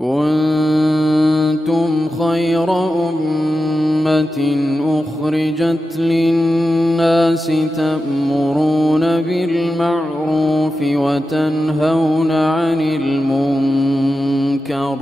كنتم خير أمة أخرجت للناس تأمرون بالمعروف وتنهون عن المنكر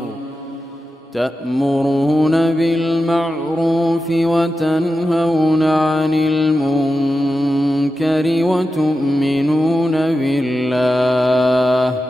تأمرون بالمعروف وتنهون عن المنكر وتؤمنون بالله.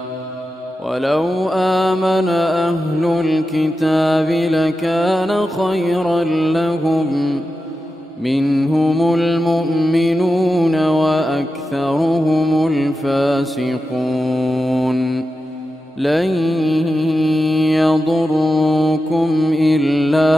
ولو آمن أهل الكتاب لكان خيرا لهم. منهم المؤمنون وأكثرهم الفاسقون. لن يضروكم إلا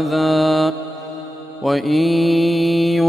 أذى. وإن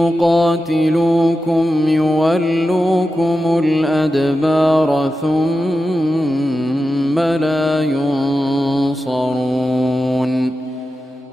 يقاتلوكم يولوكم الأدبار ثم لا ينصرون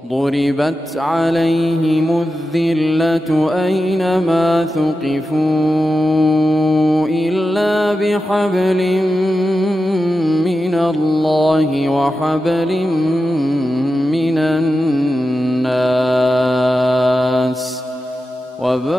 ضربت عليهم الذلة أينما ثقفوا إلا بحبل من الله وحبل من الناس وباءوا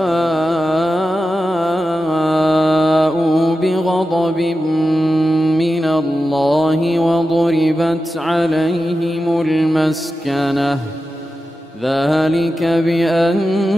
بغضب من الله وضربت عليهم المسكنة. ذلك بأنهم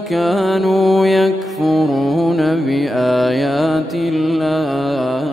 كانوا يكفرون بآيات الله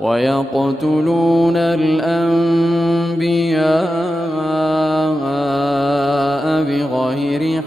ويقتلون الأنبياء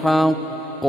بغير حق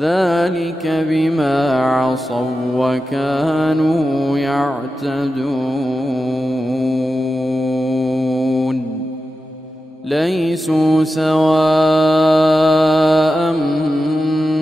ذلك بما عصوا وكانوا يعتدون. ليسوا سواء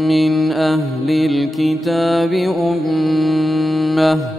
من أهل الكتاب أمة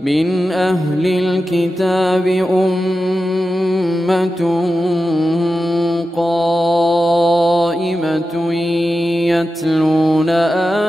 من أهل الكتاب أمة يتلون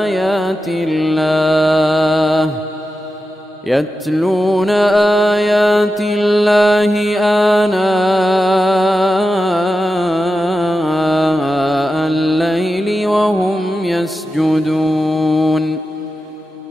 آيات الله. يتلون آيات الله آناء الليل وهم يسجدون.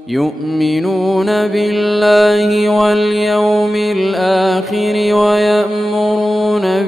يؤمنون بالله واليوم الآخر ويأمرون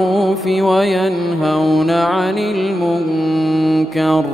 بالمعروف وينهون عن المنكر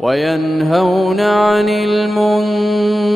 وينهون عن المنكر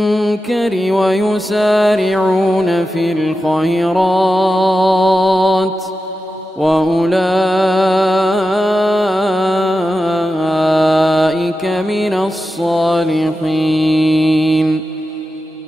ويسارعون في الخيرات وأولئك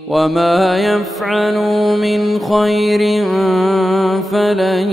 وما يفعلوا من خير فلن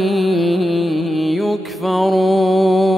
يكفروه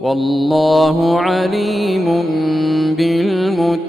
والله عليم بالمتقين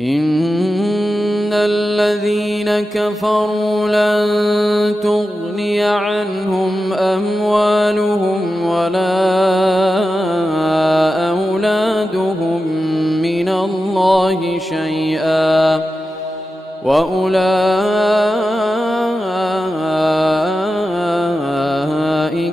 إن الذين كفروا لن تغني عنهم أموالهم ولا شيئا وأولئك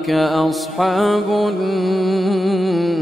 أصحاب النار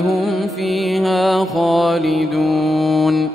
هم فيها خالدون.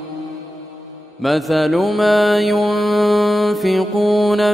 مثل ما ينفقون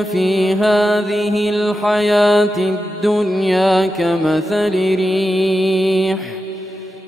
في هذه الحياة الدنيا كمثل ريح.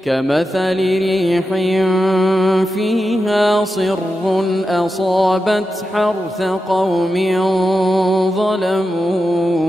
كمثل ريح فيها صر أصابت حرث قوم ظلموا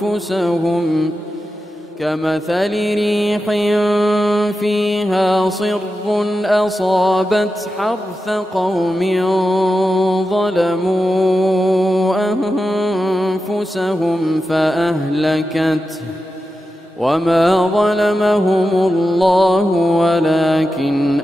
أنفسهم كمثل ريح فيها صر أصابت حرث قوم ظلموا أنفسهم فأهلكته وما ظلمهم الله ولكن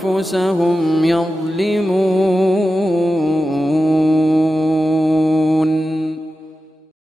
أنفسهم يظلمون